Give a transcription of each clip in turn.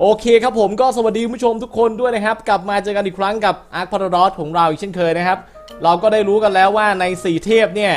โอเคครับผมก็สวัสดีผู้ชมทุกคนด้วยนะครับ กลับมาเจอกันอีกครั้งกับอาร์คพาราดอสของเราอีกเช่นเคยนะครับ เราก็ได้รู้กันแล้วว่าใน 4 เทพเนี่ย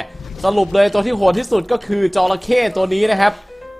สรุปเลยตัวที่โหดที่สุดก็คือจระเข้ตัวนี้นะครับ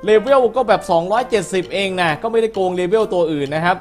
เลเวลก็แบบ 270 เองนะก็ไม่ได้โกงเลเวลตัวอื่นนะครับ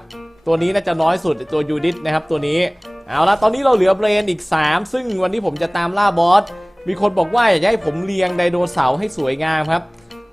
ตัวนี้น่าจะน้อยสุดตัวยูดิสนะครับตัวนี้เอาละตอนนี้เราเหลือเบรนอีก 3 ซึ่งวันนี้ผมจะตามล่าบอสมีคนบอกว่าอยากให้ผมเรียงไดโนเสาร์ให้สวยงามครับ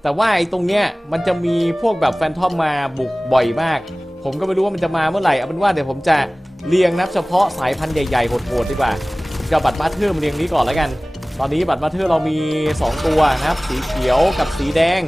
แต่ว่าไอ้ตรงเนี้ยมันจะมีพวกแบบแฟนทอมมาบุกบ่อยมาก ผมก็ไม่รู้ว่ามันจะมาเมื่อไหร่เอาเป็นว่าเดี๋ยวผมจะเรียงนับเฉพาะสายพันธุ์ใหญ่ๆโหดๆดีกว่าผมจะบัตรมาเทอร์มาเรียงนี้ก่อนแล้วกัน ตอนนี้บัตรมาเทอร์เรามี 2 ตัวนะครับ สีเขียวกับสีแดง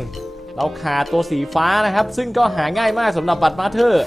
เราขาดตัวสีฟ้านะครับ ซึ่งก็หาง่ายมากสำหรับบัตรมาเทอร์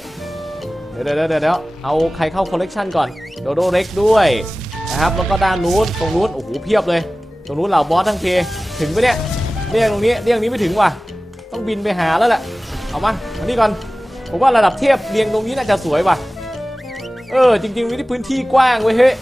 เดี๋ยวเดี๋ยวเดี๋ยวเอาใครเข้าคอลเลกชันก่อนโดโดเล็กด้วยนะครับแล้วก็ด้านนู้นตรงนู้นโอ้โหเพียบเลย ตรงนู้นเหล่าบอสทั้งเพถึงไปะเนี่ย เรียกตรงนี้เรียกนี้ไม่ถึงว่ะ ต้องบินไปหาแล้วแหละ เอามาอันนี้ก่อน ผมว่าระดับเทียบเรียงตรงนี้น่าจะสวยว่ะ เออ จริงๆวิธีพื้นที่กว้างเว้ยเฮ้ย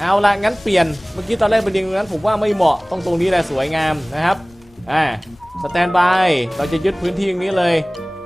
เอาละงั้นเปลี่ยน เมื่อกี้ตอนแรกไปเรียงตรงนั้น ผมว่าไม่เหมาะ ต้องตรงนี้แหละสวยงามนะครับ อ่า สแตนบาย เราจะยึดพื้นที่ตรงนี้เลย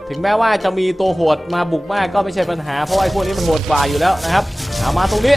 ถึงแม้ว่าจะมีตัวโหดมาบุกมากก็ไม่ใช่ปัญหา เพราะไอ้พวกนี้มันโหดกว่าอยู่แล้วนะครับ เอามาตรงนี้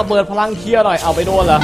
ระเบิดพลังเคลียร์หน่อย เอาไปโดนเหรอ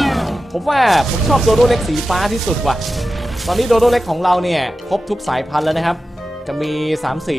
ผมว่าผมชอบโดโดเล็กสีฟ้าที่สุดว่ะ ตอนนี้โดโดเล็กของเราเนี่ยครบทุกสายพันธุ์แล้วนะครับ จะมี 3 สี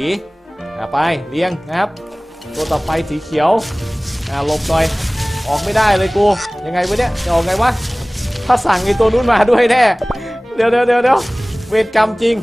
ไปเรียงนะครับ ตัวต่อไปสีเขียวหลบหน่อยออกไม่ได้เลยกู ยังไงวะเนี่ยจะออกไงวะถ้าสั่งไอ้ตัวนู้นมาด้วยแน่เดี๋ยวเดี๋ยวเดี๋ยวเดี๋ยวเวรกรรมจริง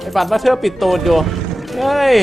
ไอ้บัตรมาเทอปิดตูดอยู่เฮ้ย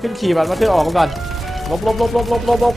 ขึ้นขี่บัตรมาเทอออกมาก่อนหลบหลบหลบหลบหลบหลบหลบ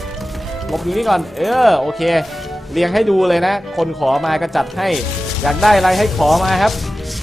หลบอยู่นี่ก่อน เออโอเค เรียงให้ดูเลยนะ คนขอมาก็จัดให้ อยากได้อะไรให้ขอมาครับ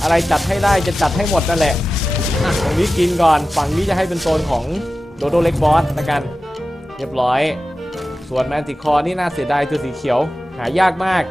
อะไรจัดให้ได้จะจัดให้หมดนั่นแหละอะตรงนี้กินก่อน ฝั่งนี้จะให้เป็นโซนของโดโดเล็กบอสละกัน เรียบร้อย ส่วนแมนติคอนี่น่าเสียดายตัวสีเขียว หายากมาก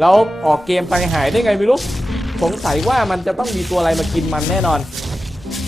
แล้วออกเกมไปหายได้ไงไม่รู้ สงสัยว่ามันจะต้องมีตัวอะไรมากินมันแน่นอน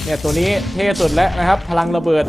เนี่ยตัวนี้เท่สุดแล้วนะครับ พลังระเบิด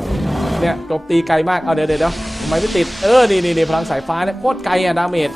เนี่ยโจมตีไกลมาก เอาเดี๋ยวเดี๋ยวเดี๋ยวทำไมไม่ติด เออนี่นี่นี่พลังสายฟ้าเนี่ยโคตรไกลอะดาเมจ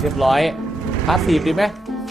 เรียบร้อย พาสซีฟดีไหม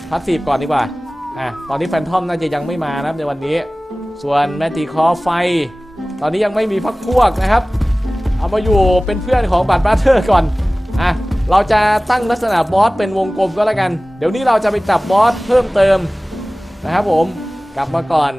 พาสซีฟก่อนดีกว่า อะตอนนี้แฟนทอมน่าจะยังไม่มานะครับในวันนี้ ส่วนแมตติคอไฟ ตอนนี้ยังไม่มีพักพวกนะครับ เอามาอยู่เป็นเพื่อนของบัตรบราเธอร์ก่อนอะเราจะตั้งลักษณะบอสเป็นวงกลมก็แล้วกัน เดี๋ยวนี้เราจะไปจับบอสเพิ่มเติมนะครับผมกลับมาก่อน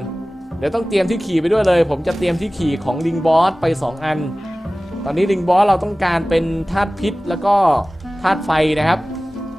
เดี๋ยวต้องเตรียมที่ขี่ไปด้วยเลย ผมจะเตรียมที่ขี่ของลิงบอสไป 2 อัน ตอนนี้ลิงบอสเราต้องการเป็นธาตุพิษแล้วก็ธาตุไฟนะครับ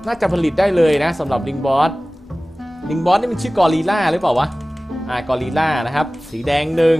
น่าจะผลิตได้เลยนะสำหรับลิงบอส ลิงบอสนี่มันชื่อกอริลล่าหรือเปล่าวะ อ่ากอริลล่านะครับ สีแดงหนึ่ง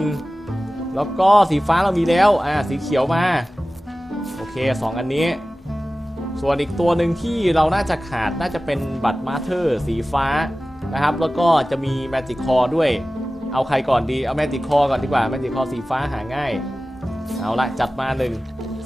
แล้วก็สีฟ้าเรามีแล้ว อ่า สีเขียวมา โอเค2อันนี้ ส่วนอีกตัวหนึ่งที่เราน่าจะขาดน่าจะเป็นบัตรมาเธอร์สีฟ้านะครับ แล้วก็จะมีแมจิกคอด้วย เอาใครก่อนดี เอาแมจิกคอก่อนดีกว่า แมจิกคอสีฟ้าหาง่าย เอาละจัดมาหนึ่ง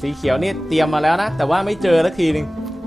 สีเขียวนี่เตรียมมาแล้วนะ แต่ว่าไม่เจอสักทีหนึ่ง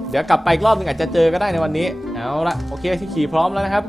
เดี๋ยวกลับไปอีกรอบหนึงอาจจะเจอก็ได้ในวันนี้ เอาละโอเคที่ขี่พร้อมแล้วนะครับ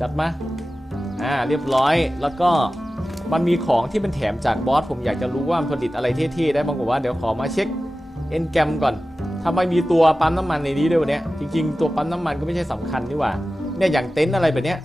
จัดมาอ่าเรียบร้อยแล้วก็มันมีของที่เป็นแถมจากบอสผมอยากจะรู้ว่ามันผลิตอะไรเท่ๆได้บ้างกว่าเดี๋ยวขอมาเช็คเอ็นแกรมก่อนทำไมมีตัวปั๊มน้ำมันในนี้ด้วยวะเนี่ยจริงๆตัวปั๊มน้ำมันก็ไม่ใช่สำคัญนี่หว่าเนี่ยอย่างเต็นท์อะไรแบบเนี้ย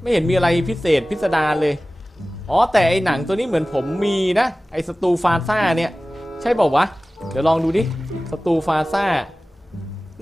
ไม่เห็นมีอะไรพิเศษพิสดารเลยอ๋อแต่ไอหนังตัวนี้เหมือนผมมีนะไอสตูฟาซ่าเนี่ยใช่เปล่าวะเดี๋ยวลองดูดิสตูฟาซ่า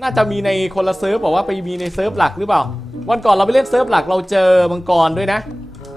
น่าจะมีในคนละเซิร์ฟบอกว่าไปมีในเซิร์ฟหลักหรือเปล่า วันก่อนเราไปเล่นเซิร์ฟหลักเราเจอมังกรด้วยนะ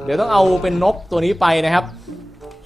เดี๋ยวต้องเอาเป็นนกตัวนี้ไปนะครับ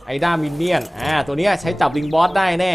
ไอด้ามินเนียน อ่า ตัวนี้ใช้จับลิงบอสได้แน่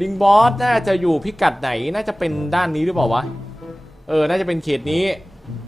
ลิงบอสน่าจะอยู่พิกัดไหน น่าจะเป็นด้านนี้หรือเปล่าวะ เออ น่าจะเป็นเขตนี้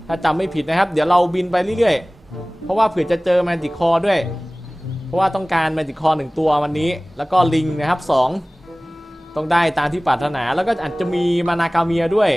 ถ้าจำไม่ผิดนะครับ เดี๋ยวเราบินไปเรื่อยๆ เพราะว่าเผื่อจะเจอแมนติคอด้วย เพราะว่าต้องการแมนติคอหนึ่งตัววันนี้ แล้วก็ลิงนะครับสอง ต้องได้ตามที่ปรารถนาแล้วก็อาจจะมีมานากาเมียด้วย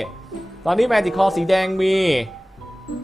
ตอนนี้แมนติคอสีแดงมี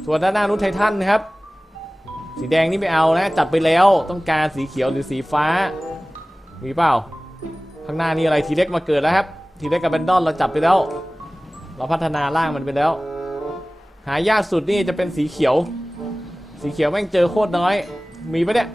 ส่วนด้านหน้านุชไททันนะครับ สีแดงนี่ไม่เอานะจัดไปแล้วต้องการสีเขียวหรือสีฟ้า มีเปล่า ข้างหน้านี่อะไรทีเล็กมาเกิดแล้วครับ ทีเล็กกับแบนดอนเราจับไปแล้ว เราพัฒนาร่างมันไปแล้ว หายากสุดนี่จะเป็นสีเขียว สีเขียวแม่งเจอโคตรน้อย มีปะเนี่ย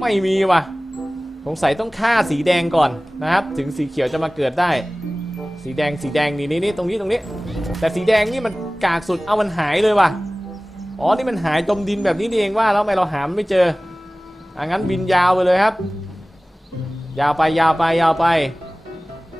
ไม่มีว่ะ สงสัยต้องฆ่าสีแดงก่อนนะครับ ถึงสีเขียวจะมาเกิดได้ สีแดงสีแดงนี่นี่นี่ตรงนี้ตรงนี้ แต่สีแดงนี่มันกากสุดเอามันหายเลยว่ะอ๋อนี่มันหายจมดินแบบนี้เองว่าแล้วทำไมเราหามไม่เจออะงั้นบินยาวไปเลยครับ ยาวไปยาวไปยาวไป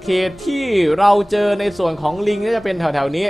เขตที่เราเจอในส่วนของลิงน่าจะเป็นแถวๆนี้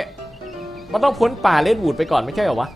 มันต้องพ้นป่าเลดวูดไปก่อนไม่ใช่เหรอวะ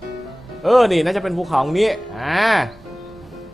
เออนี่น่าจะเป็นภูเขาตรงนี้อ่า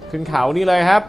ขึ้นเขานี่เลยครับ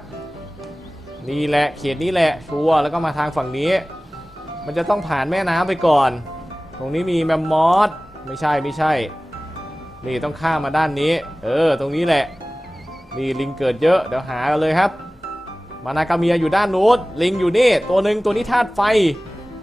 นี่แหละเขตนี้แหละชัวร์แล้วก็มาทางฝั่งนี้ มันจะต้องผ่านแม่น้ำไปก่อน ตรงนี้มีแมมมอสไม่ใช่ไม่ใช่ นี่ต้องข้ามมาด้านนี้ เออ ตรงนี้แหละ นี่ลิงเกิดเยอะเดี๋ยวหากันเลยครับ มานากาเมียอยู่ด้านนู้นลิงอยู่นี่ ตัวหนึ่งตัวนี้ธาตุไฟ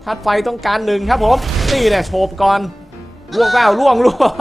ธาตุไฟต้องการหนึ่งครับผมนี่แหละโฉบก่อนล่วงเปล่าล่วงล่วง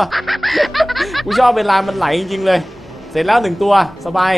กูชอบเวลามันไหลจริงๆเลย เสร็จแล้วหนึ่งตัวสบาย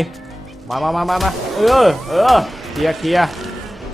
มามามามามาเออ เออ เคลียร์เคลียร์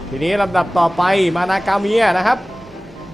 ทีนี้ลำดับต่อไปมานากาเมียนะครับ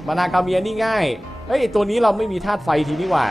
มานากาเมียนี่ง่ายเฮ้ยตัวนี้เราไม่มีธาตุไฟทีนี่หว่า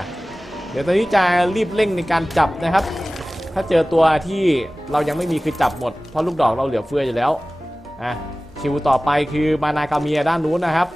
เดี๋ยวตอนนี้จะรีบเร่งในการจับนะครับ ถ้าเจอตัวที่เรายังไม่มีคือจับหมดเพราะลูกดอกเราเหลือเฟืออยู่แล้วอะคิวต่อไปคือมานากาเมียด้านนู้นนะครับ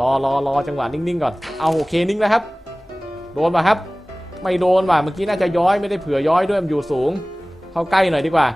รอรอรอจังหวะนิ่งๆก่อนเอาโอเคนิ่งแล้วครับ โดนป่ะครับ ไม่โดนว่ะเมื่อกี้น่าจะย้อยไม่ได้เผื่อย้อยด้วยมันอยู่สูง เข้าใกล้หน่อยดีกว่า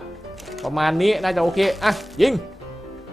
ประมาณนี้น่าจะโอเคอะยิง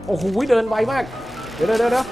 โอ้โหเดินไวมาก เดี๋ยวเดี๋ยวเดี๋ยว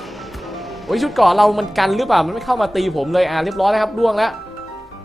โอ้ยชุดเกราะเรามันกันหรือเปล่ามันไม่เข้ามาตีผมเลยอะเรียบร้อยแล้วครับล่วงแล้ว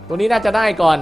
ตัวนี้น่าจะได้ก่อน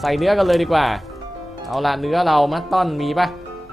ใส่เนื้อกันเลยดีกว่า เอาละเนื้อเรามัตตอนมีปะ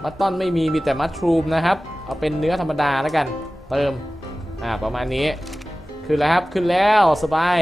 มัตตอนไม่มีมีแต่มัตทรูมนะครับเอาเป็นเนื้อธรรมดาแล้วกัน เติมอ่าประมาณนี้ขึ้นแล้วครับขึ้นแล้วสบาย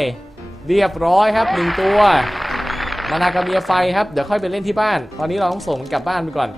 เรียบร้อยครับหนึ่งตัวมานากาเมียไฟครับเดี๋ยวค่อยไปเล่นที่บ้าน ตอนนี้เราต้องส่งกลับบ้านไปก่อน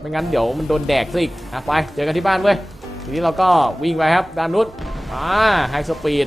ไม่งั้นเดี๋ยวมันโดนแดกซะอีกอะไปเจอกันที่บ้านเว้ยทีนี้เราก็วิ่งไปครับด้านนู้นอ่าไฮสปีด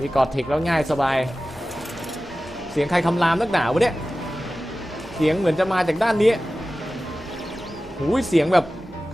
มีกอดเทคแล้วง่ายสบาย เสียงใครคำรามนักหนาวะเนี่ยเสียงเหมือนจะมาจากด้านนี้หูยเสียงแบบ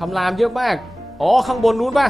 คำรามเยอะมากอ๋อข้างบนนู้นป่ะ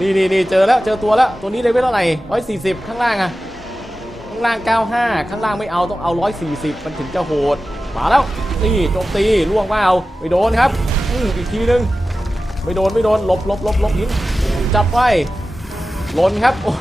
นี่นี่นี่เจอแล้วเจอตัวแล้วตัวนี้เลเวลเท่าไหร่ร้อยสี่สิบข้างล่างอะข้างล่าง 95 ข้างล่างไม่เอาต้องเอา 140 มันถึงจะโหด มาแล้วนี่โจมตีล่วงเปล่าไม่โดนครับอืมอีกทีนึงไม่โดนไม่โดนหลบหลบหลบหลบหินจับไว้หล่นครับโอ้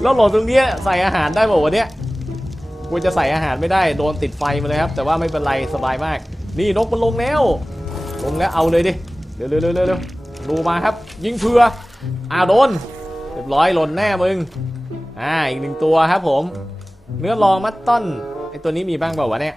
แล้วหล่นตรงนี้ใส่อาหารได้บอกว่าวะเนี่ยกูจะใส่อาหารไม่ได้โดนติดไฟมาเลยครับ แต่ว่าไม่เป็นไรสบายมาก นี่นกมันลงแล้วลงแล้วเอาเลยดิเร็วเร็วเร็วเร็วเร็วดูมาครับ ยิงเผื่ออ่าโดนเรียบร้อยหล่นแน่มึงอ่าอีกหนึ่งตัวครับผม เนื้อรองมัตตอนไอตัวนี้มีบ้างเปล่าวะเนี่ย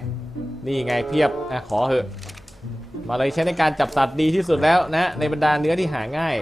นี่ไงเพียบอะขอเหอะ มาเลยใช้ในการจับสัตว์ดีที่สุดแล้วนะ ในบรรดาเนื้อที่หาง่าย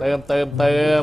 เติมเติมเติม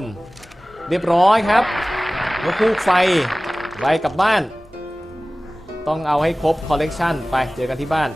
เรียบร้อยครับนกคูกไฟไว้กลับบ้าน ต้องเอาให้ครบคอลเลกชันไปเจอกันที่บ้าน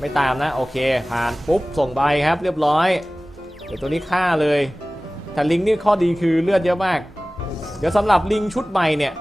ไม่ตามนะ โอเค ผ่านปุ๊บ ส่งใบครับเรียบร้อย เดี๋ยวตัวนี้ฆ่าเลยแต่ลิงนี่ข้อดีคือเลือดเยอะมาก เดี๋ยวสำหรับลิงชุดใหม่เนี่ย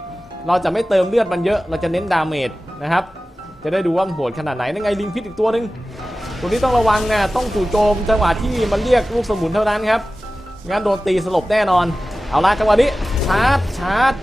เราจะไม่เติมเลือดมันเยอะ เราจะเน้นดาเมจนะครับ จะได้ดูว่ามันโหดขนาดไหนนั่นไงลิงพิษอีกตัวหนึ่งตัวนี้ต้องระวังนะต้องจู่โจมจังหวะที่มันเรียกลูกสมุนเท่านั้นครับงั้นโดนตีสลบแน่นอน เอาละจังหวะนี้ชาร์จชาร์จ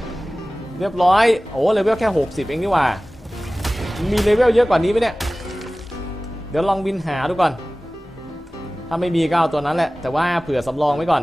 เรียบร้อยโอ้เลเวลแค่ 60 เองนี่หว่า มีเลเวลเยอะกว่านี้ไหมเนี่ยเดี๋ยวลองบินหาดูก่อน ถ้าไม่มีก็เอาตัวนั้นแหละ แต่ว่าเผื่อสำรองไว้ก่อน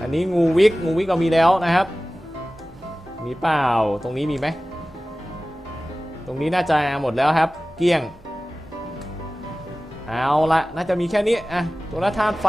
อันนี้งูวิกงูวิกเรามีแล้วนะครับ มีเปล่า ตรงนี้มีไหม ตรงนี้น่าจะหมดแล้วครับ เกลี้ยง เอาละน่าจะมีแค่นี้อะตัวละธาตุไฟ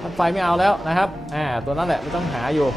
ธาตุไฟไม่เอาแล้วนะครับอ่าตัวนั้นแหละไม่ต้องหาอยู่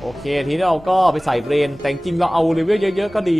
โอเค ทีนี้เราก็ไปใส่เบรน แต่จริงเราเอาเลเวลเยอะ ๆ ก็ดี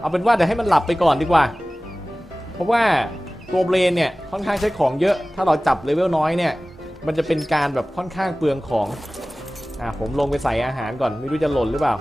เอาเป็นว่าเดี๋ยวให้มันหลับไปก่อนดีกว่า เพราะว่าตัวเบรนเนี่ยค่อนข้างใช้ของเยอะ ถ้าเราจับเลเวลน้อยเนี่ย มันจะเป็นการแบบค่อนข้างเปลืองของ อ่าผมลงไปใส่อาหารก่อน ไม่รู้จะหล่นหรือเปล่า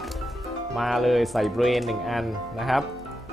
มาเลยใส่เบรนหนึ่งอันนะครับ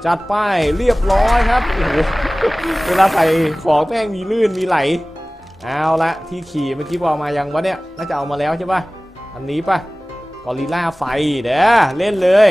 จัดป้ายเรียบร้อยครับโอ้โหเวลาใส่ของแม่งมีลื่นมีไหล เอาละที่ขี่เมื่อกี้บอกมายังวะเนี่ยน่าจะเอามาแล้วใช่ปะอันนี้ปะกอริล่าไฟเด้อเล่นเลย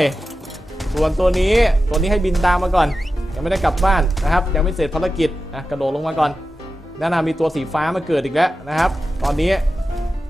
ส่วนตัวนี้ตัวนี้ให้บินตามมาก่อน ยังไม่ได้กลับบ้านนะครับ ยังไม่เสร็จภารกิจนะกระโดดลงมาก่อนด้านน้ามีตัวสีฟ้ามาเกิดอีกแล้วนะครับ ตอนนี้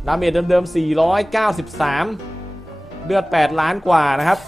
ดาเมจเดิมๆ493 เลือด 8 ล้านกว่านะครับ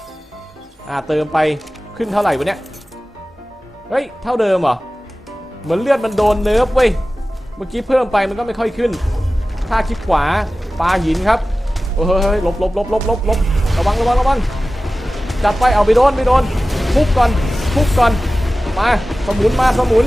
อ่าเติมไปขึ้นเท่าไหร่วะเนี่ยเฮ้ยเท่าเดิมเหรอเหมือนเลือดมันโดนเนิร์ฟเว้ยเมื่อกี้เพิ่มไปมันก็ไม่ค่อยขึ้น ถ้าคลิกขวาปลาหินครับโอ้เฮ้ยเฮ้ยลบลบลบลบลบลบระวังระวังระวังจับไปเอาไปโดนไปโดนทุบก่อนทุบก่อนมาสมุนมาสมุน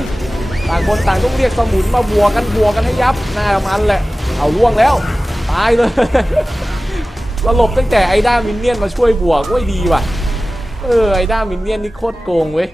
ต่างคนต่างต้องเรียกสมุนมาบวกกันบวกกันให้ยับหน้ามันแหละเอาล่วงแล้วตายเลยสลบตั้งแต่ไอด้ามินเนี่ยนมาช่วยบวกว้ยดีว่ะ เออไอ้ด้ามินเนี่ยนนี่โคตรโกงเว้ย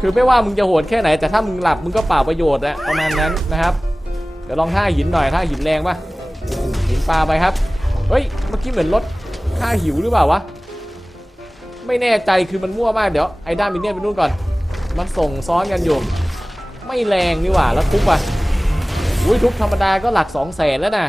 คือไม่ว่ามึงจะโหดแค่ไหน แต่ถ้ามึงหลับมึงก็เปล่าประโยชน์อะประมาณนั้นนะครับเดี๋ยวลองท่าหินหน่อยท่าหินแรงปะหินปลาไปครับเฮ้ยเมื่อกี้เหมือนลดค่าหิวหรือเปล่าวะไม่แน่ใจคือมันมั่วมากเดี๋ยวไอ้ด้ามินเนี่ยนไปนู่นก่อน มันส่งซ้อนกันอยู่ ไม่แรงนี่หว่าแล้วทุบอะอุ้ยทุบธรรมดาก็หลัก2 0 0แสนแล้วนะ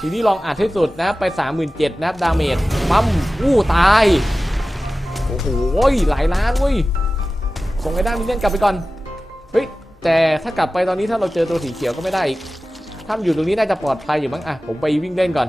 ทีนี้ลองอัดให้สุดนะไป 37,000นะครับดาเมจปั๊มอู้ตาย อ้โหหลายล้านเว้ยส่งไอ้ด้านมินเนี่ยนกลับไปก่อนเฮ้ยแต่ถ้ากลับไปตอนนี้ถ้าเราเจอตัวสีเขียวก็ไม่ได้อีกถ้ามันอยู่ตรงนี้น่าจะปลอดภัยอยู่มั้งอะผมไปวิ่งเล่นก่อน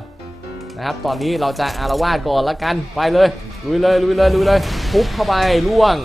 นะครับตอนนี้เราจะอารวาสก่อนละกันไปเลยลุยเลยลุยเลยลุยเลยทุบเข้าไปล่วง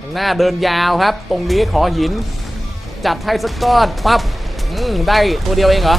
ข้างหน้าเดินยาวครับ ตรงนี้ขอหิน จัดให้สักก้อนปั๊บอืมได้ตัวเดียวเองเหรอ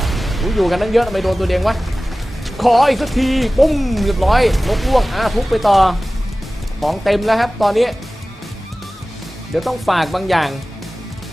อยู่กันตั้งเยอะทำไมโดนตัวเดียววะขออีกสักทีปุ้มเรียบร้อยลบล่วงอะทุบไปต่อ ของเต็มแล้วครับตอนนี้ เดี๋ยวต้องฝากบางอย่าง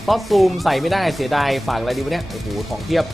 เพราะซูมใส่ไม่ได้เสียดายฝากอะไรดีวะเนี่ยโอ้โหของเทียบ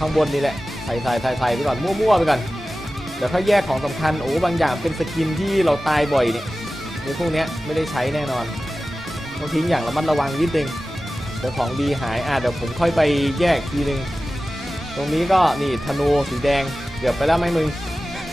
ข้างบนนี่แหละใส่ใส่ใส่ใส่ไปก่อนมั่วๆไปก่อนเดี๋ยวค่อยแยกของสำคัญโอ้บางอย่างเป็นสกินที่เราตายบ่อยเนี่ยในพวกนี้ไม่ได้ใช้แน่นอนต้องทิ้งอย่างระมัดระวังนิดนึงเดี๋ยวของดีหายอะเดี๋ยวผมค่อยไปแยกทีนึงตรงนี้ก็นี่ธนูสีแดงเกือบไปแล้วไหมมึง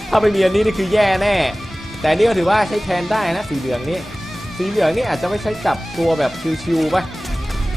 ถ้าไม่มีอันนี้นี่คือแย่แน่ แต่นี่ก็ถือว่าใช้แทนได้นะสีเหลืองนี่สีเหลืองนี่อาจจะไม่ใช้จับตัวแบบชิวๆป่ะ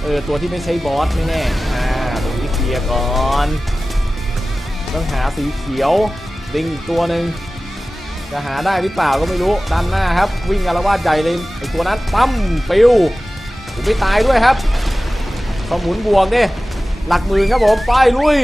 เออตัวที่ไม่ใช่บอสไม่แน่อ่าตรงนี้เคลียร์ก่อนต้องหาสีเขียวลิงอีกตัวหนึ่งจะหาได้หรือเปล่าก็ไม่รู้ด้านหน้าครับ วิ่งอารวาสใหญ่เลยไอตัวนั้นปั๊มปิวผมไม่ตายด้วยครับสมุนบวกดิหลักหมื่นครับผมไปลุย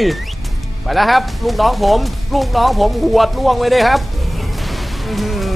ไปแล้วครับ ลูกน้องผม ลูกน้องผมหวดล่วงไว้เลยครับ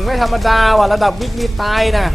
ไม่ธรรมดาว่ะระดับวิกนี่ตายนะ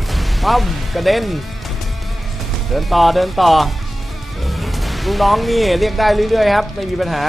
ปั๊มกระเด็น เดินต่อเดินต่อลูกน้องนี่เรียกได้เรื่อยๆครับ ไม่มีปัญหา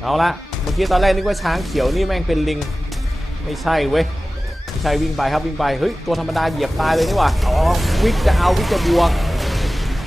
เอาละเมื่อกี้ตอนแรกนึกว่าช้างเขียวนี่แม่งเป็นลิง ไม่ใช่เว้ยไม่ใช่วิ่งไปครับวิ่งไปเฮ้ยตัวธรรมดาเหยียบตายเลยนี่หว่าอ๋อวิกจะเอาวิกจะบวก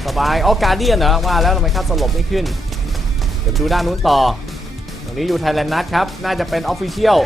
สบายอ๋อการเดียนเหรอว่าแล้วทำไมค่าสลบไม่ขึ้น เดี๋ยวดูด้านนู้นต่อ ตรงนี้อยู่ไทยแลนด์นัทครับ น่าจะเป็นออฟฟิเชียล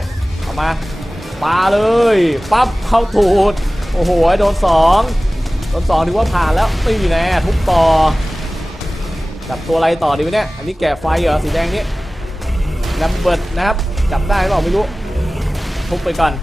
เอามา ปาเลย ปั๊บเข้าถูดโอ้โหโดนสองโดนสองถือว่าผ่านแล้วตีแน่ทุบต่อจับตัวอะไรต่อดีวะเนี่ย อันนี้แกะไฟเหรอสีแดงนี่แลมเบิร์ตนะครับ จับได้หรือเปล่าไม่รู้ ทุบไปก่อน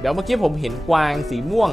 เดี๋ยวเมื่อกี้ผมเห็นกวางสีม่วง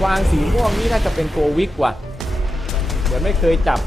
กวางสีม่วงนี่น่าจะเป็นโกวิกว่ะ เดี๋ยวไม่เคยจับ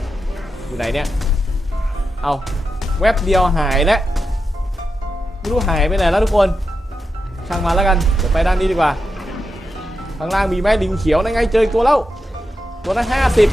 อยู่ไหนเนี่ย เอาแวบเดียวหายแล้ว ไม่รู้หายไปไหนแล้วทุกคน ช่างมาแล้วกันเดี๋ยวไปด้านนี้ดีกว่าข้างล่างมีแม่ลิงเขียวนั่นไงเจอตัวแล้วตัวนั้น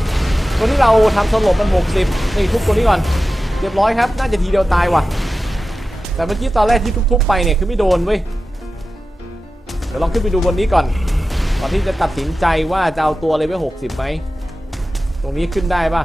50ตัวที่เราทำสลบมัน60นี่ทุบตัวนี้ก่อนเรียบร้อยครับ น่าจะทีเดียวตายว่ะ แต่เมื่อกี้ตอนแรกที่ทุบๆไปเนี่ยคือไม่โดนเว้ยเดี๋ยวลองขึ้นไปดูบนนี้ก่อนก่อนที่จะตัดสินใจว่าจะเอาตัวเลยไว้60ไหมตรงนี้ขึ้นได้ปะ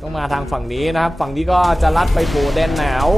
ต้องมาทางฝั่งนี้นะครับ ฝั่งนี้ก็จะลัดไปโผแดนหนาว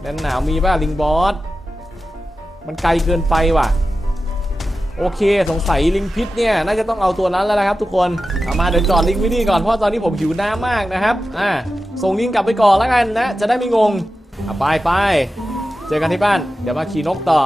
แดนหนาวมีป่ะลิงบอส มันไกลเกินไปว่ะ โอเค สงสัยลิงพิษเนี่ย น่าจะต้องเอาตัวนั้นแล้วนะครับ ทุกคนเอามาเดี๋ยวจอดลิงไว้นี่ก่อน เพราะตอนนี้ผมหิวน้ำมากนะครับ อ่า ส่งลิงกลับไปก่อนแล้วกันนะ จะได้ไม่งงอะไปไป เจอกันที่บ้าน เดี๋ยวมาขี่นกต่อ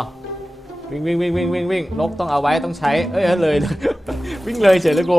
วิ่งวิ่งวิ่งวิ่งวิ่งวิ่งนกต้องเอาไว้ต้องใช้ เอ้ยเลย วิ่งเลยเฉยเลยกู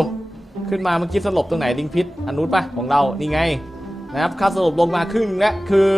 ขึ้นมาเมื่อกี้สลบตรงไหนลิงพิษอนนู้นปะของเรา นี่ไงนะครับค่าสลบลงมาครึ่งแล้วคือ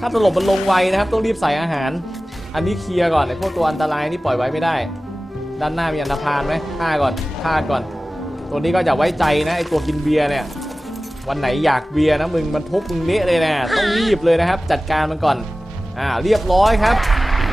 ค่าสลบมันลงไวนะครับ ต้องรีบใส่อาหาร อันนี้เคลียร์ก่อนไอ้พวกตัวอันตรายนี่ปล่อยไว้ไม่ได้ ด้านหน้ามีอันธพาลไหมฆ่าก่อนฆ่าก่อน ตัวนี้ก็อย่าไว้ใจนะไอตัวกินเบียร์เนี่ยวันไหนอยากเบียร์นะมึงมันทุบมึงเละเลยนะต้องรีบเลยนะครับ จัดการมันก่อนอ่าเรียบร้อยครับ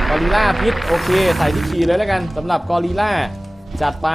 กอริล่าพิษโอเคใส่ที่ขี่เลยแล้วกันสำหรับกอริล่าจัดไป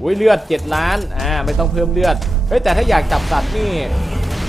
อุ้ยเลือด 7 ล้านอ่าไม่ต้องเพิ่มเลือดเฮ้ยแต่ถ้าอยากจับสัตว์นี่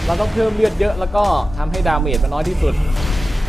เราต้องเพิ่มเลือดเยอะแล้วก็ทำให้ดาเมจมันน้อยที่สุด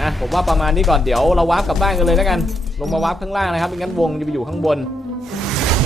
ะผมว่าประมาณนี้ก่อนเดี๋ยวเราวาร์ปกลับบ้านกันเลยแล้วกัน ลงมาวาร์ปข้างล่างนะครับไม่งั้นวงจะไปอยู่ข้างบน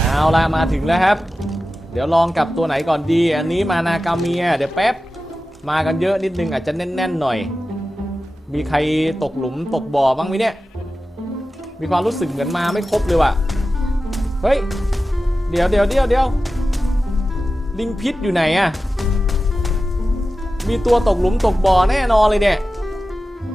เอาละมาถึงแล้วครับ เดี๋ยวลองกับตัวไหนก่อนดี อันนี้มานากาเมียเดี๋ยวแป๊บมากันเยอะนิดนึงอาจจะแน่นๆหน่อย มีใครตกหลุมตกบ่อบ้างไหมเนี่ย มีความรู้สึกเหมือนมาไม่ครบเลยว่ะเฮ้ยเดี๋ยวเดี๋ยวเดี๋ยวเดี๋ยวลิงพิษอยู่ไหนอะมีตัวตกหลุมตกบ่อแน่นอนเลยเนี่ย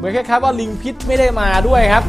มือนคล้ายๆว่าลิงพิษไม่ได้มาด้วยครับ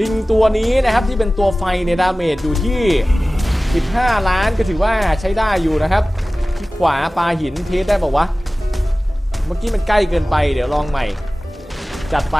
ลิงตัวนี้นะครับที่เป็นตัวไฟเนี่ยดาเมจอยู่ที่ 15 ล้านก็ถือว่าใช้ได้อยู่นะครับที่ขวาปลาหินเทสได้บอกว่าเมื่อกี้มันใกล้เกินไปเดี๋ยวลองใหม่ จัดไป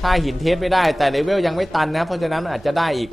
ถ้าหินเทสไม่ได้ แต่เลเวลยังไม่ตันนะครับเพราะฉะนั้นมันอาจจะได้อีก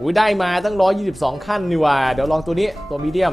อุ้ยได้มาตั้ง 122 ขั้นนี่ว่าเดี๋ยวลองตัวนี้ตัวมีเดียม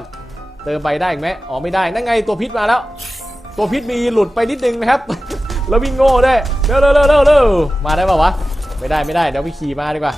เติมไปได้ไหมอ๋อไม่ได้นั่นไงตัวพิษมาแล้ว ตัวพิษมีหลุดไปนิดนึงนะครับ แล้ววิ่งโง่ด้เร็วเร็วเร็วเร็วเร็วมาได้ป่าวะ ไม่ได้ไม่ได้เดี๋ยวไปขี่มาดีกว่า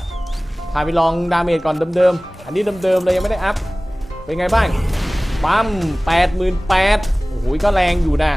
พาไปลองดาเมจก่อนเดิมๆ อันนี้เดิมๆเลยยังไม่ได้อัพ เป็นไงบ้าง ปั๊ม88,000โอ้โหก็แรงอยู่นะ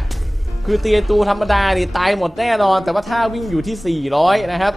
คือเตียตูธรรมดานี่ตายหมดแน่นอน แต่ว่าถ้าวิ่งอยู่ที่ 400 นะครับ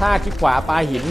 ถ้าคลิกขวาปลาหิน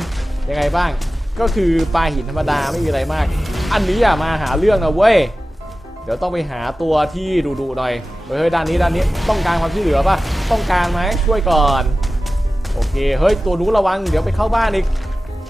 ยังไงบ้าง ก็คือปลาหินธรรมดาไม่มีอะไรมาก อันนี้อย่ามาหาเรื่องนะเว้ย เดี๋ยวต้องไปหาตัวที่ดุๆหน่อยเฮ้ยด้านนี้ด้านนี้ต้องการความช่วยเหลือป่ะต้องการไหมช่วยก่อน โอเคเฮ้ยตัวนู้นระวัง เดี๋ยวไปเข้าบ้านอีก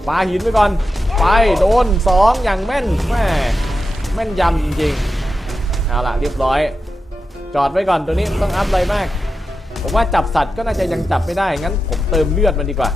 ปาหินไปก่อน ไปโดนสองอย่างแม่นแม่แม่นยำจริงๆเอาล่ะเรียบร้อย จอดไว้ก่อนตัวนี้ต้องอัพอะไรมากผมว่าจับสัตว์ก็น่าจะยังจับไม่ได้งั้นผมเติมเลือดมันดีกว่า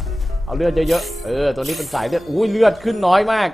เอาเลือดเยอะๆเออตัวนี้เป็นสายเลือดอุ้ยเลือดขึ้นน้อยมาก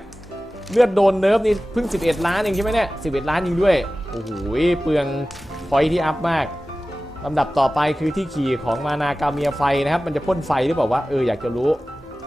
เลือดโดนเนิร์ฟนี่เพิ่ง 11 ล้านเองใช่ไหมเนี่ย11 ล้านจริงด้วย โอ้โห เปลืองพอยที่อัพมากลำดับต่อไปคือที่ขี่ของมานากาเมียไฟนะครับ มันจะพ่นไฟหรือเปล่าวะ เอออยากจะรู้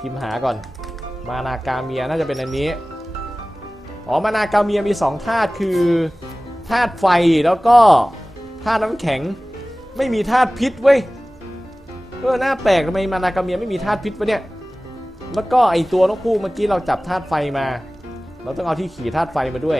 พิมพ์หาก่อน มานากาเมียน่าจะเป็นอันนี้ อ๋อ มานากาเมียมี2ธาตุคือธาตุไฟแล้วก็ธาตุน้ำแข็ง ไม่มีธาตุพิษเว้ย เออหน่าแปลกทำไมมานากาเมียไม่มีธาตุพิษวะเนี่ย แล้วก็ไอตัวนกคู่เมื่อกี้เราจับธาตุไฟมา เราต้องเอาที่ขี่ธาตุไฟมาด้วย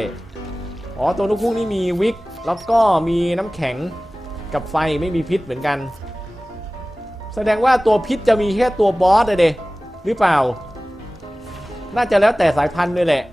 อ๋อ ตัวนกคู่นี่มีวิก แล้วก็มีน้ำแข็งกับไฟไม่มีพิษเหมือนกัน แสดงว่าตัวพิษจะมีแค่ตัวบอสเลยเดหรือเปล่า น่าจะแล้วแต่สายพันธุ์ด้วยแหละ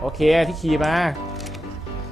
โอเคที่ขี่มา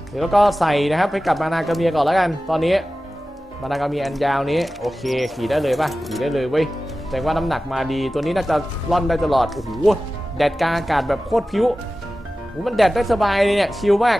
เดี๋ยวก็ใส่นะครับไปกับมานากาเมียก่อนแล้วกัน ตอนนี้มานากาเมียอันยาวนี้ โอเค ขี่ได้เลยป่ะ ขี่ได้เลยเว้ยแสดงว่าน้ำหนักมาดี ตัวนี้น่าจะล่อนได้ตลอด โอ้โห แดดกลางอากาศแบบโคตรพิ้ว มันแดดได้สบายเลยเนี่ยชิลมาก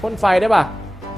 พ่นไฟได้ปะ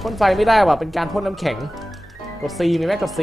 พ่นไฟไม่ได้ว่ะเป็นการพ่นน้ำแข็ง กด C มีไหมกด C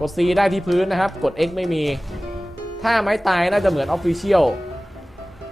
กด C ได้ที่พื้นนะครับ กด X ไม่มี ถ้าไม้ตายน่าจะเหมือนออฟฟิเชียล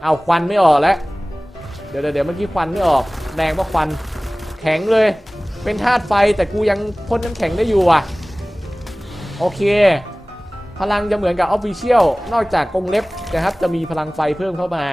เอาควันไม่ออกแล้ว เดี๋ยวเดี๋ยวเมื่อกี้ควันไม่ออกแดงเพราะควันแข็งเลย เป็นธาตุไฟแต่กูยังพ่นน้ำแข็งได้อยู่อะ โอเค พลังจะเหมือนกับออฟฟิเชียลนอกจากกรงเล็บนะครับจะมีพลังไฟเพิ่มเข้ามา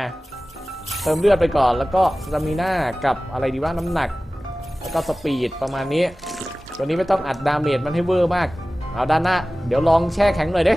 เติมเลือดไปก่อน แล้วก็สตามิน่ากับอะไรดีว่าน้ำหนัก แล้วก็สปีดประมาณนี้ ตัวนี้ไม่ต้องอัดดาเมจมันให้เวอร์มาก เอาด้านหน้า เดี๋ยวลองแช่แข็งหน่อยเด้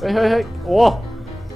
เฮ้ยเฮ้ยเฮ้ยโอ้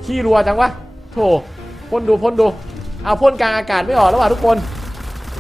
ขี้รัวจังวะโถพ่นดูพ่นดูเอาพ่นกลางอากาศไม่ออกแล้วว่ะทุกคน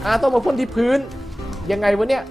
อ่าต้องมาพ่นที่พื้นยังไงวะเนี่ย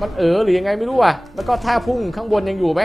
มันเออหรือยังไงไม่รู้อะ แล้วก็ท่าพุ่งข้างบนยังอยู่ไหม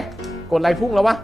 กดอะไรพุ่งแล้ววะ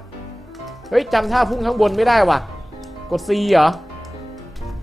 เฮ้ยจำท่าพุ่งข้างบนไม่ได้ว่ะ กด C เหรอ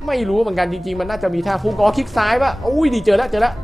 ไม่รู้เหมือนกันจริงๆ มันน่าจะมีท่าพุ่งอ๋อคลิกซ้ายปะอุ้ยดีเจอแล้วเจอแล้ว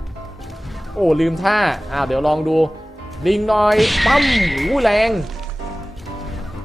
โอ้ลืมท่าอ้าวเดี๋ยวลองดูลิงหน่อยปั๊มหูแรง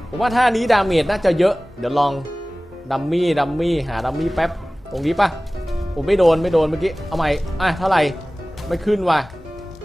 ผมว่าท่านี้ดาเมจน่าจะเยอะ เดี๋ยวลองดัมมี่ดัมมี่หาดัมมี่แป๊บตรงนี้ปะผมไม่โดนไม่โดนเมื่อกี้เอาใหม่อะเท่าไหร่ไม่ขึ้นว่ะ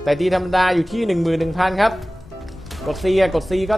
แต่ตีธรรมดาอยู่ที่ 11,000 ครับ กด C อะกด C ก็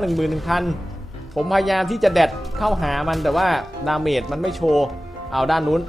11,000 ผมพยายามที่จะแดดเข้าหามันแต่ว่าดาเมจมันไม่โชว์ เอาด้านนู้น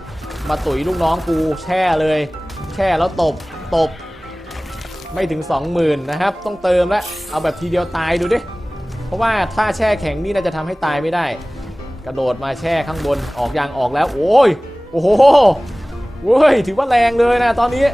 มาตุ๋ยลูกน้องกูแช่เลย แช่แล้วตบตบ ไม่ถึง 20,000นะครับ ต้องเติมแล้วเอาแบบทีเดียวตายดูดิ เพราะว่าถ้าแช่แข็งนี่น่าจะทำให้ตายไม่ได้ กระโดดมาแช่ข้างบนออกยางออกแล้ว โอ้ยโอ้โหเว้ยถือว่าแรงเลยนะตอนนี้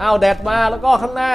เอาแดดมาแล้วก็ข้างหน้า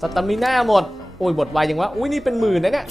สตามิน่าหมดโอ้ยหมดไวยังวะอุ้ยนี่เป็นหมื่นนะเนี่ย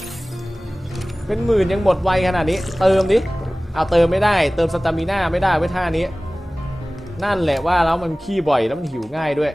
เป็นหมื่นยังหมดไวขนาดนี้ เติมดิ เอาเติมไม่ได้ เติมสตามิน่าไม่ได้ไว้ท่านี้ นั่นแหละว่าแล้วมันขี้บ่อยแล้วมันหิวง่ายด้วย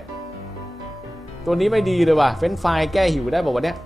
ตัวนี้ไม่ดีเลยว่ะเฟรนไฟแก้หิวได้บอกว่าเนี่ย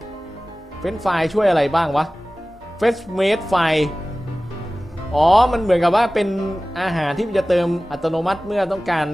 เฟรนไฟช่วยอะไรบ้างวะเฟสเมดไฟอ๋อ มันเหมือนกับว่าเป็นอาหารที่มันจะเติมอัตโนมัติเมื่อต้องการ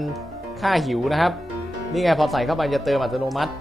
ค่าหิวนะครับ นี่ไงพอใส่เข้าไปจะเติมอัตโนมัติ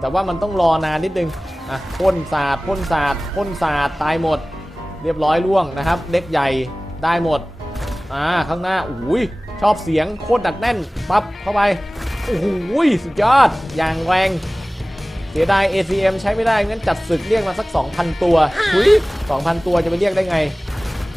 แต่ว่ามันต้องรอนานนิดนึงอะพ่นสาดพ่นสาดพ่นสาดตายหมด เรียบร้อยล่วงนะครับ เด็กใหญ่ได้หมดอ่าข้างหน้าอุ้ยชอบเสียงโคตรดักแน่นปั๊บเข้าไปโอ้โหสุดยอด อย่างแรงเสียดาย ACM ใช้ไม่ได้งั้นจัดศึกเรียกมาสัก 2,000 ตัวหุย2,000 ตัวจะไปเรียกได้ไง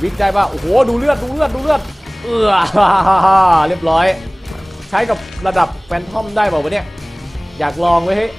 วิกได้ป่ะโอ้โห ดูเลือด ดูเลือด ดูเลือด เออเรียบร้อย ใช้กับระดับแฟนทอมได้เปล่าวะเนี่ย อยากลองไว้ยเฮ้ย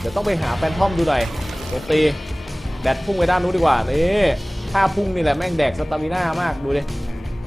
เดี๋ยวต้องไปหาแฟนทอมดูหน่อยโจมตีแดดพุ่งไปด้านนู้นดีกว่า นี่ ถ้าพุ่งนี่แหละแม่งแดกสตามิน่ามากดูดิ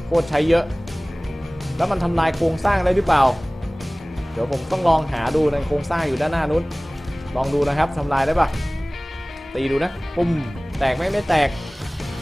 โคตรใช้เยอะ แล้วมันทำลายโครงสร้างได้หรือเปล่า เดี๋ยวผมต้องลองหาดูในโครงสร้างอยู่ด้านหน้านู้น ลองดูนะครับทำลายได้ปะตีดูนะปุ่มแตกไหมไม่แตก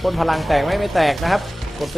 พ่นพลังแตกไหมไม่แตกนะครับ กด C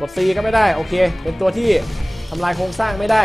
กด C ก็ไม่ได้โอเค เป็นตัวที่ทำลายโครงสร้างไม่ได้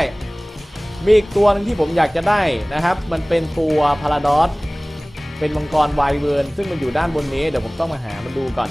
มีอีกตัวหนึงที่ผมอยากจะได้นะครับ มันเป็นตัวพาราดอส เป็นมังกรไวเวิร์นซึ่งมันอยู่ด้านบนนี้เดี๋ยวผมต้องมาหามันดูก่อน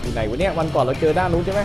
อยู่ไหนวะเนี่ยวันก่อนเราเจอด้านนู้นใช่ไหม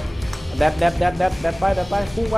แดดแดดแดดแดดแดดไปแดดไปพุ่งไป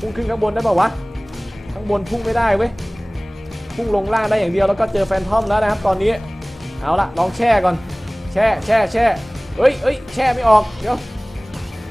พุ่งขึ้นข้างบนได้ป่าวะข้างบนพุ่งไม่ได้เว้ยพุ่งลงล่างได้อย่างเดียวแล้วก็เจอแฟนทอมแล้วนะครับตอนนี้เอาละลองแช่ก่อน แช่แช่แช่เอ้ยเอ้ยแช่ไม่ออกเดี๋ยว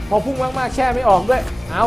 พอพุ่งมากๆแช่ไม่ออกด้วยเอา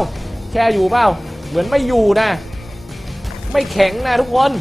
แช่อยู่เปล่าเหมือนไม่อยู่นะ ไม่แข็งนะทุกคน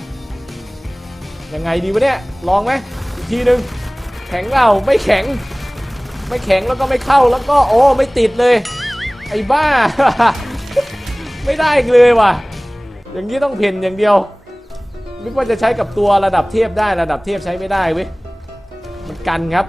ยังไงดีวะเนี่ย ลองไหมอีกทีหนึ่งแข็งเปล่าไม่แข็ง ไม่แข็งแล้วก็ไม่เข้าแล้วก็โอ้ไม่ติดเลย ไอ้บ้า ไม่ได้เลยว่ะ อย่างนี้ต้องเพ่นอย่างเดียวนึกว่าจะใช้กับตัวระดับเทพได้ระดับเทพใช้ไม่ได้เว้ยมันกันครับ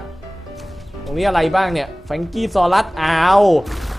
ตรงนี้อะไรบ้างเนี่ยแฟงกี้ซอรัสอ้าว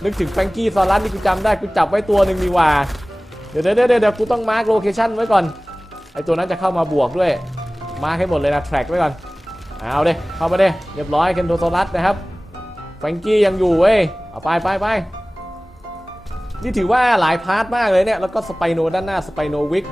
นึกถึงแฟงกี้ซอรัสนี่กูจำได้กูจับไว้ตัวหนึ่งดีว่าเดี๋ยวเดี๋ยวเดี๋ยวเดี๋ยวกูต้องมาร์กโลเคชั่นไว้ก่อนไอตัวนั้นจะเข้ามาบวกด้วย มาให้หมดเลยนะแทร็กไว้ก่อนเอาเด้เข้ามาเด้เรียบร้อยเคนโดซอรัสนะครับแฟรงกี้ยังอยู่เว้ยเอาไปไปไปนี่ถือว่าหลายพาร์ทมากเลยเนี่ยแล้วก็สไปโนด้านหน้าสไปโนวิก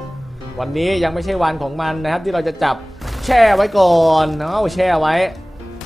วันนี้ยังไม่ใช่วันของมันนะครับที่เราจะจับแช่ไว้ก่อนเนาะแช่ไว้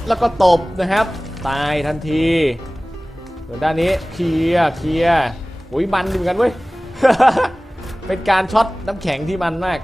แล้วก็ตบนะครับ ตายทันทีส่วนด้านนี้เคลียร์เคลียร์โอ้ยมันดีเหมือนกันเว้ยเป็นการช็อตน้ำแข็งที่มันมาก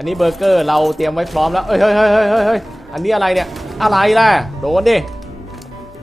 อันนี้เบอร์เกอร์เราเตรียมไว้พร้อมแล้วเอ้ยเฮ้ยเฮ้ยเฮ้ยเฮ้ยเฮ้ยอันนี้อะไรเนี่ย อะไรล่ะ โดนดิ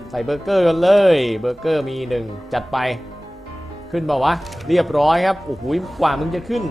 ใส่เบอร์เกอร์กันเลย เบอร์เกอร์มีหนึ่งจัดไป ขึ้นเปล่าวะ เรียบร้อยครับ โอ้โห กว่ามึงจะขึ้น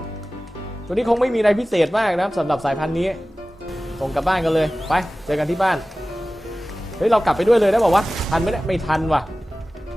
ตัวนี้คงไม่มีอะไรพิเศษมากนะครับสำหรับสายพันธุ์นี้ ส่งกลับบ้านกันเลย ไป เจอกันที่บ้าน เฮ้ย เรากลับไปด้วยเลยได้บอกว่าวะทันไหมเนี่ยไม่ทันว่ะ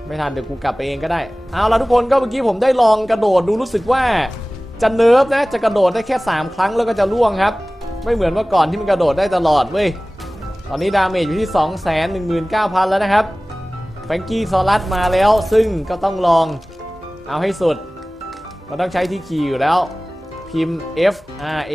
ไม่ทันเดี๋ยวกูกลับไปเองก็ได้ เอาละทุกคนก็เมื่อกี้ผมได้ลองกระโดดดูรู้สึกว่า จะเนิร์ฟนะจะกระโดดได้แค่ 3 ครั้งแล้วก็จะล่วงครับ ไม่เหมือนเมื่อก่อนที่มันกระโดดได้ตลอดเว้ยตอนนี้ดาเมจอยู่ที่ 2 1 9 0 0 0 แล้วนะครับแฟรงกี้ซอรัสมาแล้วซึ่งก็ต้องลองเอาให้สุด มันต้องใช้ที่คีย์อยู่แล้ว พิมพ์ F R A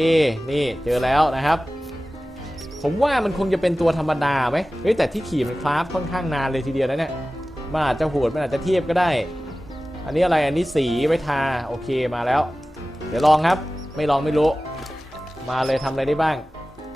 นี่เจอแล้วนะครับ ผมว่ามันคงจะเป็นตัวธรรมดาไหมเฮ้ยแต่ที่ขี่มันคราฟค่อนข้างนานเลยทีเดียวนะเนี่ยมันอาจจะโหดมันอาจจะเทียบก็ได้ อันนี้อะไรอันนี้สีไว้ทาโอเคมาแล้ว เดี๋ยวลองครับ ไม่ลองไม่รู้ มาเลยทำอะไรได้บ้าง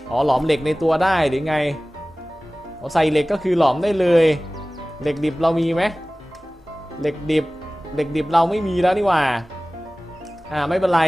อ๋อหลอมเหล็กในตัวได้หรือไงอใส่เหล็กก็คือหลอมได้เลย เหล็กดิบเรามีไหมเหล็กดิบ เหล็กดิบเราไม่มีแล้วนี่หว่า อ่าไม่เป็นไร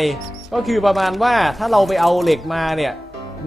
ก็คือประมาณว่าถ้าเราไปเอาเหล็กมาเนี่ย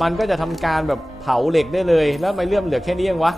มันก็จะทำการแบบเผาเหล็กได้เลย แล้วไม่เลื่อมเหลือแค่นี้เองวะ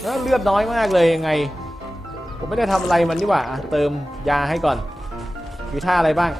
แล้วเลือดน้อยมากเลยยังไง ผมไม่ได้ทำอะไรมันนี่หว่าเติมยาให้ก่อน มีท่าอะไรบ้าง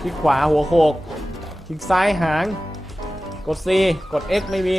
คลิกขวาหัวโขกคลิกซ้ายหาง กด C กด X ไม่มี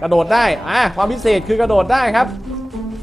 กระโดดได้ อะความพิเศษคือกระโดดได้ครับ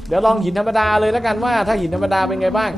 เดี๋ยวลองหินธรรมดาเลยแล้วกันว่า ถ้าหินธรรมดาเป็นไงบ้าง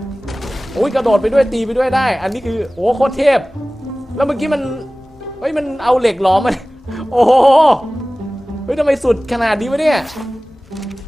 โอ้ยกระโดดไปด้วยตีไปด้วยได้ อันนี้คือโอ้โคตรเทพ แล้วเมื่อกี้มัน เฮ้ยมันเอาเหล็กหลอมมาโอ้โห เฮ้ยทำไมสุดขนาดนี้วะเนี่ย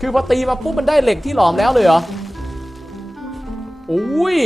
คือพอตีมาปุ๊บมันได้เหล็กที่หลอมแล้วเลยเหรอโอ้ย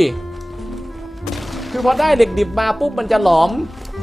คือพอได้เหล็กดิบมาปุ๊บมันจะหลอม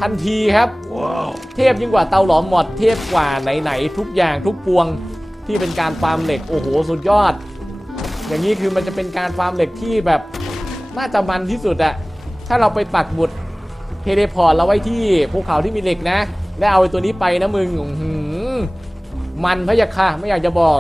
ทันทีครับ เทพยิ่งกว่าเตาหลอมหมดเทพกว่าไหนๆทุกอย่างทุกปวงที่เป็นการฟาร์มเหล็กโอ้โหสุดยอด อย่างนี้คือมันจะเป็นการฟาร์มเหล็กที่แบบน่าจะมันที่สุดอะถ้าเราไปปักหมุดเทเลพอร์ตเราไว้ที่ภูเขาที่มีเหล็กนะ แล้วเอาไอ้ตัวนี้ไปนะมึงอื้อหือมันพะยะค่ะไม่อยากจะบอก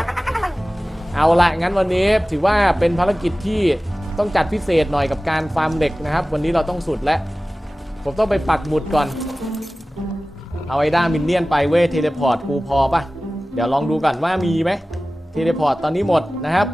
เอาละงั้นวันนี้ถือว่าเป็นภารกิจที่ ต้องจัดพิเศษหน่อยกับการฟาร์มเหล็กนะครับ วันนี้เราต้องสุดแล้วผมต้องไปปักหมุดก่อน เอาไอ้ด้ามินเนี่ยนไปเว้เทเลพอร์ตกูพอปะเดี๋ยวลองดูก่อนว่ามีไหมเทเลพอร์ตตอนนี้หมดนะครับ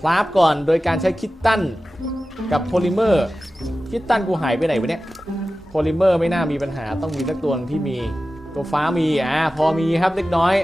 คราฟก่อนโดยการใช้คิตตันกับโพลิเมอร์คิตตันกูหายไปไหนวะเนี่ยโพลิเมอร์ไม่น่ามีปัญหาต้องมีสักตัวนึงที่มีตัวฟ้ามีอ่าพอมีครับเล็กน้อย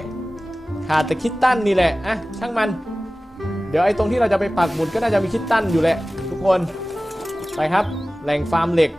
ขาดแต่คิตตันนี่แหละอะช่างมัน ดี๋ยวไอ้ตรงที่เราจะไปปักหมุดก็น่าจะมีคิตตันอยู่แหละ ทุกคนไปครับ แหล่งฟาร์มเหล็ก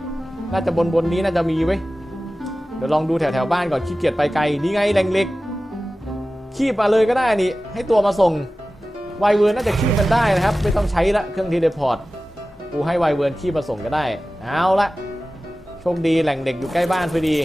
น่าจะบนบนนี้น่าจะมีไว้เดี๋ยวลองดูแถวแถวบ้านก่อนขี้เกียจไปไกลนี่ไงแหล่งเหล็กคีบมาเลยก็ได้นี่ ให้ตัวมาส่งไวเวิร์นน่าจะคีบมันได้นะครับ ไม่ต้องใช้ละเครื่องทีเดพอร์ตกูให้ไวเวิร์นคีบมาส่งก็ได้ เอาละโชคดีแหล่งเด็กอยู่ใกล้บ้านพอดี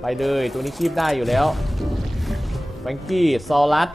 ไปเลยตัวนี้คีบได้อยู่แล้วแฟงกี้ซอลัส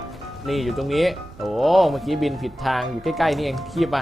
นี่อยู่ตรงนี้ โอ้เมื่อกี้บินผิดทางอยู่ใกล้ๆนี่เองคีบมา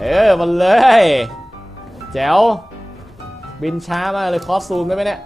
เออมันเลย แจ๋ว บินช้ามากเลยคอสซูมได้ไหมเนี่ย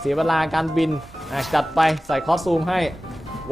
เสียเวลาการบินอะจัดไปใส่คอสซูมให้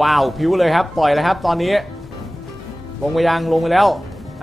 ว้าวผิวเลยครับ ปล่อยเลยครับ ตอนนี้ ลงไปยังลงไปแล้ว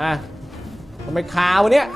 อะทำไมคาวะเนี่ย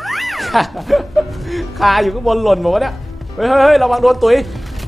คาอยู่ข้างบนหล่นหมดวะเนี่ย เฮ้ยเฮ้ยเฮ้ยระวังโดนตุ๋ย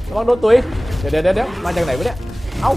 ระวังโดนตุ๋ยเดี๋ยวเดี๋ยวเดี๋ยวมาจากไหนวะเนี่ย เอ้า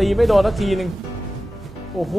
ตีไม่โดนสักทีหนึ่ง โอ้โห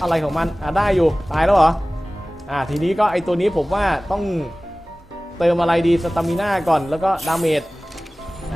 อะไรของมัน อะได้อยู่ ตายแล้วเหรอ อ่า ทีนี้ก็ไอตัวนี้ผมว่าต้องเติมอะไรดี สตามิน่าก่อน แล้วก็ดาเมจ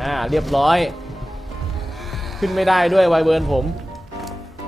อ่า เรียบร้อย ขึ้นไม่ได้ด้วยไวเบิร์นผม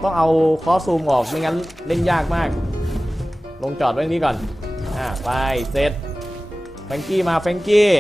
ต้องเอาคอสซูมออก ไม่งั้นเล่นยากมาก ลงจอดไว้นี้ก่อน อ่า ไปเซตแฟงกี้มาแฟงกี้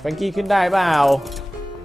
แฟงกี้ขึ้นได้เปล่า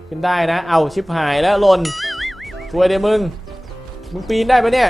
ขึ้นได้นะ เอาชิปหายแล้วลนช่วยเดี๋ยวมึง มึงปีนได้ปะเนี่ย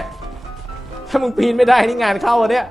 ถ้ามึงปีนไม่ได้นี่งานเข้าอะเนี่ย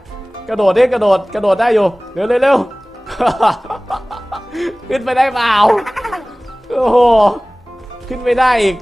กระโดดดิกระโดดกระโดดได้อยู่ เร็วเร็วเร็วขึ้นไปได้เปล่า โอ้โห ขึ้นไม่ได้อีก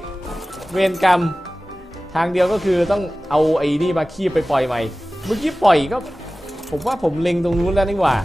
เวรกรรม ทางเดียวก็คือต้องเอาไอ้นี่มาคีบไปปล่อยใหม่ เมื่อกี้ปล่อยก็ ผมว่าผมเล็งตรงนู้นแล้วนี่หว่า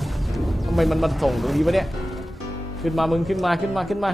ทำไมมันมาส่งตรงนี้วะเนี่ย ขึ้นมามึงขึ้นมาขึ้นมาขึ้นมา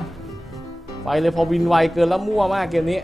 ไปเลยพอวินไวเกินแล้วมั่วมากเกมนี้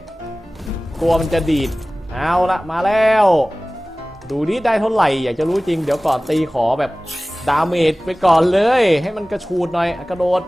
กลัวมันจะดีด เอาละมาแล้ว ดูนี่ได้เท่าไหร่ อยากจะรู้จริง เดี๋ยวก่อนตีขอแบบดาเมจไปก่อนเลย ให้มันกระชูดหน่อยกระโดด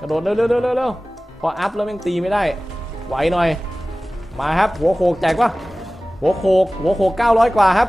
กระโดดเร็วเร็วเร็วเร็วพออัพแล้วแม่งตีไม่ได้ ไหวหน่อย มาครับ หัวโขกแจกวะหัวโขกหัวโขก900 กว่าครับ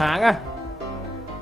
หางอะ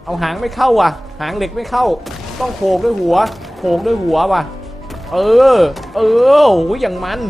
เอาหางไม่เข้าว่ะ หางเหล็กไม่เข้า ต้องโขกด้วยหัวโขกด้วยหัวว่ะ เออ เออโอ้ยอย่างมัน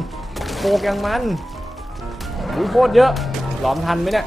โขกอย่างมันอุ้ยโคตรเยอะ หลอมทันไหมเนี่ย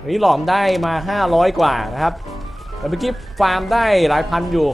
วันนี้หลอมได้มา 500 กว่านะครับ แต่เมื่อกี้ฟาร์มได้หลายพันอยู่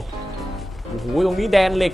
โอ้โห ตรงนี้แดนเหล็ก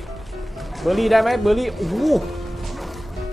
เบอร์รี่ได้ไหมเบอร์รี่ โอ้โห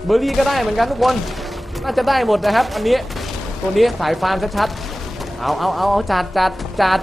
เบอร์รี่ก็ได้เหมือนกันทุกคน น่าจะได้หมดนะครับ อันนี้ ตัวนี้สายฟาร์มชัดๆ เอาเอาเอาเอาจัดจัดจัด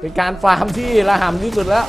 เป็นการฟาร์มที่ระห่ำที่สุดแล้ว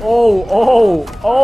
โอ้โอ้โอ้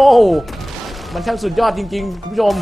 มันช่างสุดยอดจริงๆคุณผู้ชม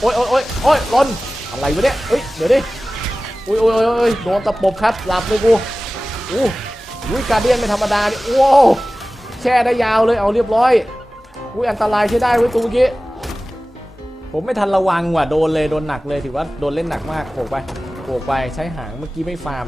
โอ้ยโอ้ยโอ้ยโอ้ยลนอะไรวะเนี่ยเฮ้ย เดี๋ยวดิ อุ้ยโอ้ยโอ้ยโอ้ยโดนตะปบครับหลับเลยกูอู้อุ้ยการเดียนไม่ธรรมดานี่โอ้แช่ได้ยาวเลยเอาเรียบร้อยอุ้ยอันตรายใช้ได้เว้ยตัวเมื่อกี้ผมไม่ทันระวังว่ะโดนเลยโดนหนักเลยถือว่าโดนเล่นหนักมากโขกไปโขกไปใช้หางเมื่อกี้ไม่ฟาร์ม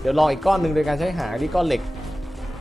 เดี๋ยวลองอีกก้อนหนึ่งโดยการใช้หางที่ก้อนเหล็ก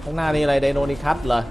ข้างหน้านี่อะไรไดโนนิคัสเหรอ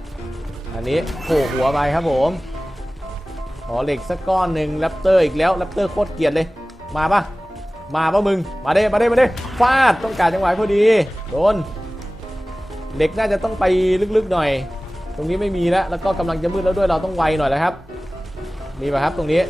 อันนี้โขกหัวไปครับผมขอเหล็กสักก้อนหนึ่งแรปเตอร์อีกแล้วแรปเตอร์โคตรเกลียดเลยมาปะ มาป่ะมึง มาเด้มาเด้มาเด้ฟาดต้องการจังหวะพอดี โดน เหล็กน่าจะต้องไปลึกๆหน่อย ตรงนี้ไม่มีแล้ว แล้วก็กำลังจะมืดแล้วด้วยเราต้องไวหน่อยแล้วครับ มีป่ะครับตรงนี้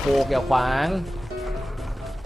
โขกอย่าขวาง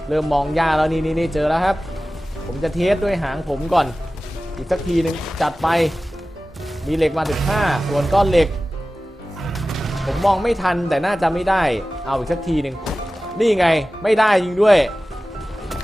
เริ่มมองยากแล้วนี่นี่เจอแล้วครับ ผมจะเทสด้วยหางผมก่อน อีกสักทีหนึ่งจัดไป มีเหล็กมาถึง5ส่วนก้อนเหล็ก ผมมองไม่ทันแต่น่าจะไม่ได้ เอาอีกสักทีหนึ่งนี่ไงไม่ได้จริงด้วย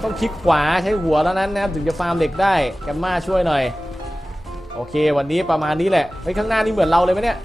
ต้องคลิกขวาใช้หัวแล้วนั้นนะครับถึงจะฟาร์มเหล็กได้แกมมาช่วยหน่อย โอเค วันนี้ประมาณนี้แหละเฮ้ข้างหน้านี่เหมือนเราเลยไหมเนี่ย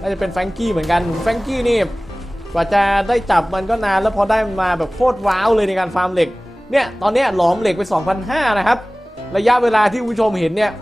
น่าจะเป็นแฟงกี้เหมือนกันแฟงกี้นี่กว่าจะได้จับมันก็นานแล้วพอได้มันมาแบบโคตรว้าวเลยในการฟาร์มเหล็กเนี่ยตอนนี้หลอมเหล็กไป 2,500 นะครับ ระยะเวลาที่คุณผู้ชมเห็นเนี่ย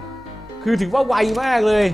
คือถือว่าไวมากเลย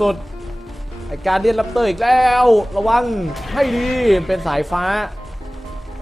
สุดๆไอการเดียนลัปเตอร์อีกแล้ว ระวังให้ดีเป็นสายฟ้า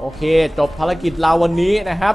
โอเค จบภารกิจเราวันนี้นะครับ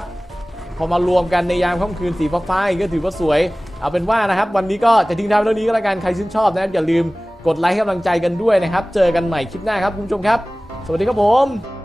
พอมารวมกันในยามค่ำคืนสีฟ้าๆอีกก็ถือว่าสวย เอาเป็นว่านะครับ วันนี้ก็จะทิ้งท้ายเท่านี้ก็แล้วกันใครชื่นชอบนะครับอย่าลืมกดไลค์ให้กำลังใจกันด้วยนะครับ เจอกันใหม่คลิปหน้าครับคุณผู้ชมครับ สวัสดีครับผม